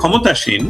ক্ষমতাসীন,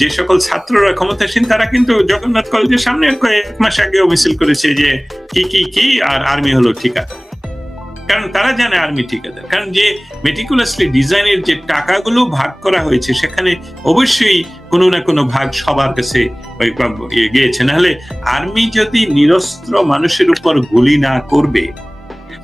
যে সকল ছাত্ররা ক্ষমতাসীন, তারা কিন্তু জগন্নাথ কলেজের সামনে কয়েক মাস আগেও মিছিল করেছে যে কি কি কি, আর আর্মি হলো ঠিকাদার। কারণ তারা জানে আর্মি ঠিকাদার। কারণ যে মেটিকুলাসলি ডিজাইনের যে টাকাগুলো ভাগ করা হয়েছে, সেখানে অবশ্যই কোনো না কোনো ভাগ সবার কাছে ইয়ে গিয়েছে। নাহলে আর্মি যদি নিরস্ত্র মানুষের উপর গুলি না করবে,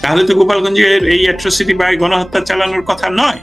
তাহলে তো গোপালগঞ্জের এই অ্যাট্রোসিটি বা গণহত্যা চালানোর কথা নয়।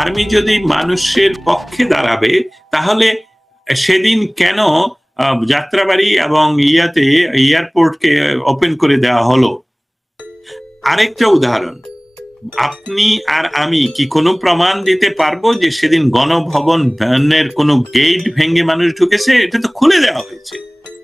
আর্মি যদি মানুষের পক্ষে দাঁড়াবে, তাহলে সেদিন কেন যাত্রাবাড়ি এবং ইয়াতে এয়ারপোর্টকে ওপেন করে দেওয়া হলো? আরেকটা উদাহরণ, আপনি আর আমি কি কোনো প্রমাণ দিতে পারব যে সেদিন গণভবনের কোনো গেট ভেঙে মানুষ ঢুকেছে? এটা তো খুলে দেওয়া হয়েছে।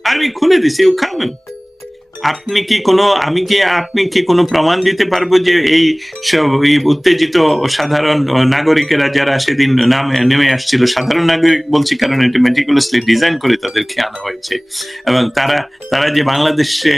আর্মি খুলে দিছে ইউ কামেন আপনি কি কোনো, আমি কি, আপনি কি কোনো প্রমাণ দিতে পারব যে এই সব উত্তেজিত সাধারণ নাগরিকেরা যারা সেদিন নামে, নেমে আসছিল, সাধারণ নাগরিক বলছি কারণ এটা মেটিকুলাসলি ডিজাইন করে তাদেরকে আনা হয়েছে। এবং তারা তারা যে বাংলাদেশে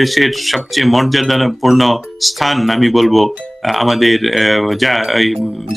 দেশের সবচেয়ে মর্যাদাপূর্ণ স্থান, আমি বলব, আমাদের যা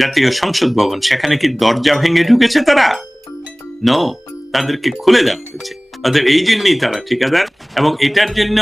জাতীয় সংসদ ভবন, সেখানে কি দরজা ভেঙে ঢুকেছে তারা? নো তাদেরকে খুলে দেওয়া হয়েছে। অতএব এই জন্যই তারা ঠিকাদার এবং এটার জন্য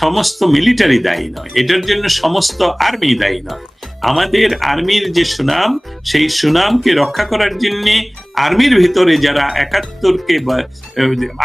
সমস্ত মিলিটারি দায়ী নয়। এটার জন্য সমস্ত আর্মি দায়ী নয়। আমাদের আর্মির যে সুনাম, সেই সুনামকে রক্ষা করার জন্য আর্মির ভিতরে যারা একাত্তরকে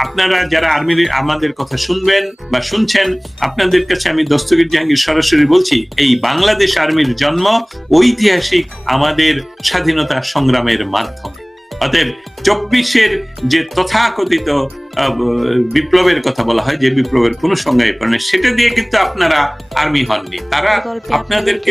আপনারা যারা আর্মির আমাদের কথা শুনবেন বা শুনছেন, আপনাদের কাছে আমি দস্তগীর জাহাঙ্গীর সরাসরি বলছি, এই বাংলাদেশ আর্মির জন্ম ঐতিহাসিক আমাদের স্বাধীনতা সংগ্রামের মাধ্যমে। অতএব চব্বিশের যে তথাকথিত বিপ্লবের কথা বলা হয় যে বিপ্লবের কোনো সংজ্ঞায় পড়ে না, সেটা দিয়ে কিন্তু আপনারা আর্মি হননি। তারা আপনাদেরকে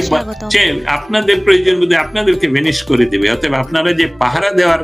আপনাদের প্রয়োজন মধ্যে আপনাদেরকে ভেনিশ করে দেবে। অতএব আপনারা যে পাহারা দেওয়ার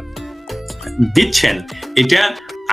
দিচ্ছেন এটা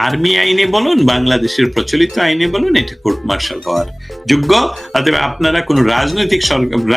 আর্মি আইনে বলুন, বাংলাদেশের প্রচলিত আইনে বলুন, এটা কোর্ট মার্শাল হওয়ার যোগ্য। অতএব আপনারা কোনো রাজনৈতিক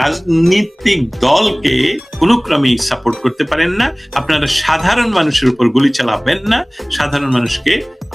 রাজনীতিক দলকে কোনো ক্রমেই সাপোর্ট করতে পারেন না। আপনারা সাধারণ মানুষের উপর গুলি চালাবেন না। সাধারণ মানুষকে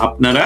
আপনারা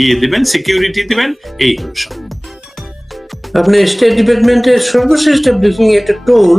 ইয়ে দেবেন সিকিউরিটি দেবেন, এই হলো। আপনি স্টেট ডিপার্টমেন্টের সর্বশেষ ব্রিফিং একটা টোন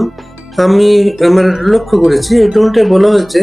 আমি আমার লক্ষ্য করেছি, এই টোনটা বলা হয়েছে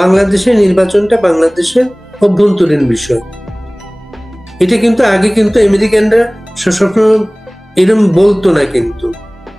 বাংলাদেশের নির্বাচনটা বাংলাদেশের অভ্যন্তরীণ বিষয়। এটা কিন্তু আগে কিন্তু আমেরিকানরা সবসময় এরকম বলতো না কিন্তু।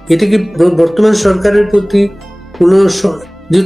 এটা কি বর্তমান সরকারের প্রতি কোন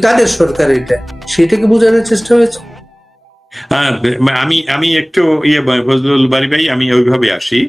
তাদের সরকার এটা, সেটাকে বোঝানোর চেষ্টা হয়েছে? আমি আমি একটু ইয়ে ফজলুল বাড়ি ভাই, আমি ওইভাবে আসি।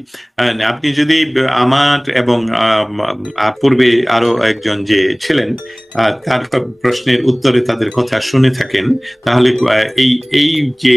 আপনি যদি আমার এবং পূর্বে আরও একজন যে ছিলেন তার প্রশ্নের উত্তরে তাদের কথা শুনে থাকেন, তাহলে এই এই যে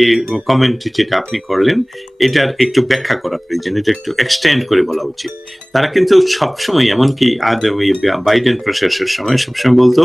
কমেন্ট যেটা আপনি করলেন, এটার একটু ব্যাখ্যা করা প্রয়োজন, এটা একটু এক্সটেন্ড করে বলা উচিত। তারা কিন্তু সবসময় এমনকি বাইডেন প্রশাসনের সময় সবসময় বলতো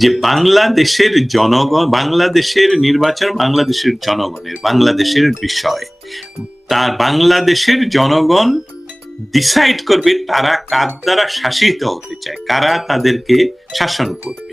যে, বাংলাদেশের জনগণ বাংলাদেশের নির্বাচন, বাংলাদেশের জনগণের, বাংলাদেশের বিষয়। তার বাংলাদেশের জনগণ ডিসাইড করবে তারা কার দ্বারা শাসিত হতে চায়, কারা তাদেরকে শাসন করবে।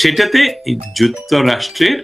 সেটাতে যুক্তরাষ্ট্রের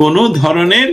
কোনো ধরনের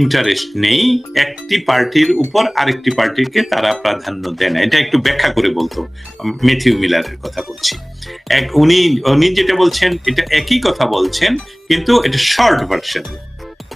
ইন্টারেস্ট নেই, একটি পার্টির উপর আরেকটি পার্টিকে তারা প্রাধান্য দেয় না। এটা একটু ব্যাখ্যা করে বলতো মেথিউ মিলারের কথা বলছি। এক, উনি উনি যেটা বলছেন, এটা একই কথা বলছেন, কিন্তু এটা শর্ট ভার্সন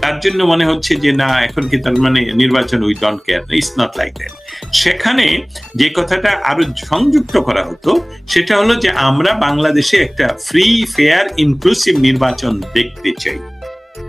তার জন্য মনে হচ্ছে যে, না, এখন কি তার মানে নির্বাচন we don't care it's not like that সেখানে যে কথাটা আরও সংযুক্ত করা হতো, সেটা হলো যে, আমরা বাংলাদেশে একটা ফ্রি ফেয়ার ইনক্লুসিভ নির্বাচন দেখতে চাই।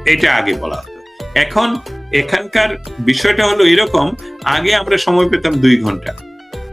এটা আগে বলা হতো। এখন এখানকার বিষয়টা হলো এরকম, আগে আমরা সময় পেতাম দুই ঘণ্টা।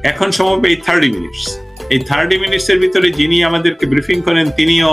এখন সময় পাই থার্টি মিনিটস এই থার্টি মিনিটস এর ভিতরে যিনি আমাদেরকে ব্রিফিং করেন, তিনিও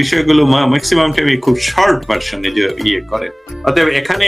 বিষয়গুলো ম্যাক্সিমাম টাইমে খুব শর্ট ভার্সনে ইয়ে করেন। অতএব এখানে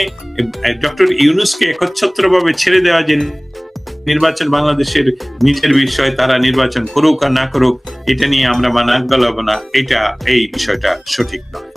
ডক্টর ইউনুসকে একচ্ছত্র ভাবে ছেড়ে দেওয়া যে নির্বাচন বাংলাদেশের নিজের বিষয়, তারা নির্বাচন করুক আর না করুক, এটা নিয়ে আমরা মানাক গলাবো না, এটা, এই বিষয়টা সঠিক নয়।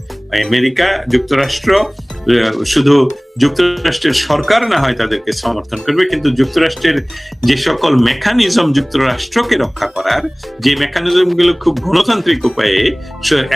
আমেরিকা, যুক্তরাষ্ট্র শুধু যুক্তরাষ্ট্রের সরকার না হয় তাদেরকে সমর্থন করবে, কিন্তু যুক্তরাষ্ট্রের যে সকল মেকানিজম যুক্তরাষ্ট্রকে রক্ষা করার, যে মেকানিজমগুলো খুব গণতান্ত্রিক উপায়ে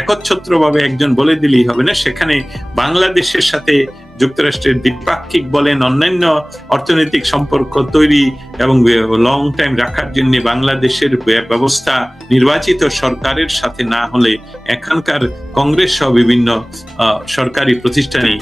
একচ্ছত্র ভাবে একজন বলে দিলেই হবে না, সেখানে বাংলাদেশের সাথে যুক্তরাষ্ট্রের দ্বিপাক্ষিক বলেন অন্যান্য অর্থনৈতিক সম্পর্ক তৈরি এবং লং টাইম রাখার জন্য বাংলাদেশের ব্যবস্থা নির্বাচিত সরকারের সাথে না হলে এখানকার কংগ্রেস সহ বিভিন্ন সরকারি প্রতিষ্ঠানে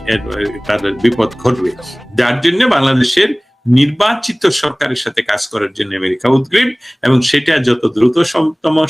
তাদের বিপদ ঘটবে। যার জন্য বাংলাদেশের নির্বাচিত সরকারের সাথে কাজ করার জন্য আমেরিকা উদ্গ্রীব, এবং সেটা যত দ্রুত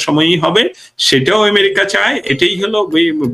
সময়ই হবে, সেটাও আমেরিকা চায়। এটাই হলো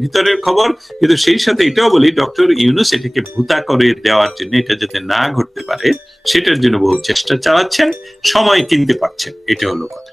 ভিতরের খবর। কিন্তু সেই সাথে এটাও বলি, ডক্টর ইউনুস এটাকে ভূতা করে দেওয়ার জন্য, এটা যাতে না ঘটতে পারে, সেটার জন্য বহু চেষ্টা চালাচ্ছেন, সময় কিনতে পারছেন, এটা হলো কথা।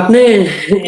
আপনি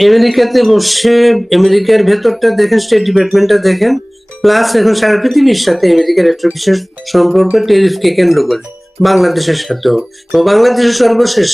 আমেরিকাতে বসে, আমেরিকার ভেতরটা দেখেন, স্টেট ডিপার্টমেন্টটা দেখেন। প্লাস এখন সারা পৃথিবীর সাথে আমেরিকার একটা বিশেষ সম্পর্ক টেরিফকে কেন্দ্র করে, বাংলাদেশের সাথেও। তো বাংলাদেশের সর্বশেষ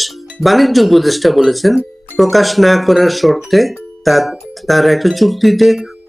বাণিজ্য উপদেষ্টা বলেছেন, প্রকাশ না করার শর্তে তার তার একটা চুক্তিতে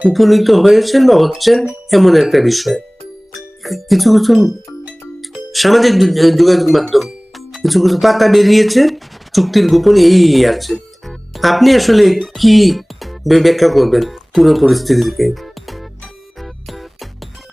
উপনীত হয়েছেন বা হচ্ছেন এমন একটা বিষয়। কিছু কিছু সামাজিক যোগাযোগ মাধ্যম, কিছু কিছু পাতা বেরিয়েছে, চুক্তির গোপন এই আছে। আপনি আসলে কি ব্যাখ্যা করবেন পুরো পরিস্থিতিকে?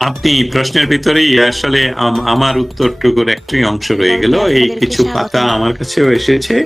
আপনি প্রশ্নের ভিতরেই আসলে আম- আমার উত্তরটুকুর একটাই অংশ রয়ে গেল। এই কিছু পাতা আমার কাছেও এসেছে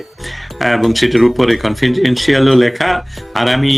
এবং সেটার উপরে কনফিডেন্সিয়ালও লেখা। আর আমি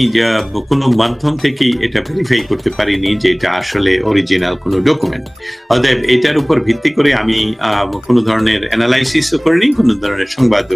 কোনো মাধ্যম থেকেই এটা ভেরিফাই করতে পারিনি যে এটা আসলে অরিজিনাল কোনো ডকুমেন্ট অতএব এটার উপর ভিত্তি করে আমি আহ, কোনো ধরনের অ্যানালাইসিসও করিনি কোনো ধরনের সংবাদ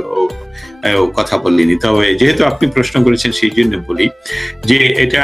কথা বলিনি তবে যেহেতু আপনি প্রশ্ন করেছেন সেই জন্য বলি যে এটা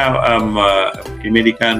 আমেরিকান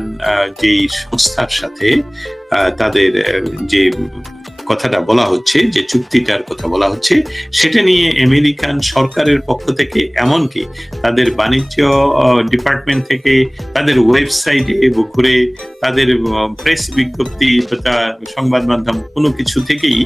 যেই সংস্থার সাথে তাদের যে কথাটা বলা হচ্ছে, যে চুক্তিটার কথা বলা হচ্ছে, সেটা নিয়ে আমেরিকান সরকারের পক্ষ থেকে, এমনকি তাদের বাণিজ্য ডিপার্টমেন্ট থেকে, তাদের ওয়েবসাইটে ঘুরে তাদের প্রেস বিজ্ঞপ্তি তথা সংবাদ মাধ্যম কোনো কিছু থেকেই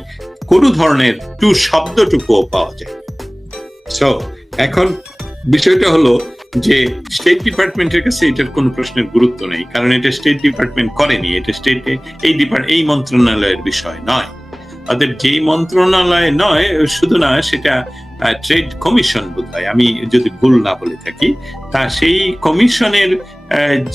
কোনো ধরনের টু শব্দটুকুও পাওয়া যায়। সো এখন বিষয়টা হলো যে স্টেট ডিপার্টমেন্টের কাছে এটার কোনো প্রশ্নের গুরুত্ব নেই, কারণ এটা স্টেট ডিপার্টমেন্ট করেনি, এটা স্টেটে এই ডিপার্ট এই মন্ত্রণালয়ের বিষয় নয়। অতএব যেই মন্ত্রণালয় নয়, শুধু না সেটা ট্রেড কমিশন বোধ হয় আমি যদি ভুল না বলে থাকি, তা সেই কমিশনের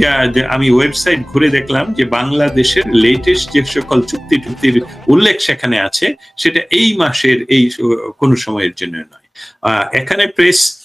যা- যা- আমি ওয়েবসাইট ঘুরে দেখলাম যে বাংলাদেশের লেটেস্ট যে সকল চুক্তি টুক্তির উল্লেখ সেখানে আছে, সেটা এই মাসের, এই কোনো সময়ের জন্য নয়। এখানে প্রেস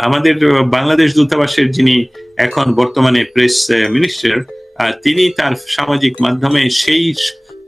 আমাদের বাংলাদেশ দূতাবাসের যিনি এখন বর্তমানে প্রেস মিনিস্টার তিনি তার সামাজিক মাধ্যমে সেই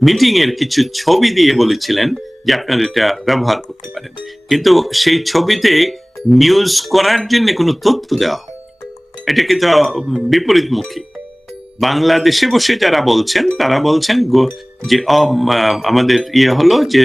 মিটিং এর কিছু ছবি দিয়ে বলেছিলেন যে আপনারা এটা ব্যবহার করতে পারেন। কিন্তু সেই ছবিতে নিউজ করার জন্য কোনো তথ্য দেওয়া হয়। এটা কিন্তু বিপরীতমুখী। বাংলাদেশে বসে যারা বলছেন, তারা বলছেন যে আমাদের ইয়ে হলো যে,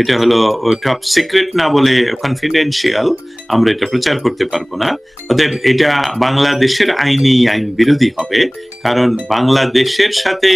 এটা হলো টপ সিক্রেট না বলে কনফিডেন্সিয়াল আমরা এটা প্রচার করতে পারব না। অতএব এটা বাংলাদেশের আইনি আইন বিরোধী হবে, কারণ বাংলাদেশের সাথে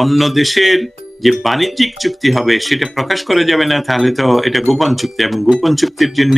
অন্য দেশের যে বাণিজ্যিক চুক্তি হবে সেটা প্রকাশ করা যাবে না, তাহলে তো এটা গোপন চুক্তি এবং গোপন চুক্তির জন্য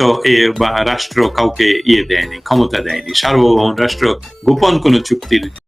তো এ বা রাষ্ট্র কাউকে ইয়ে দেয়নি, ক্ষমতা দেয়নি। সার্বভৌম রাষ্ট্র গোপন কোনো চুক্তির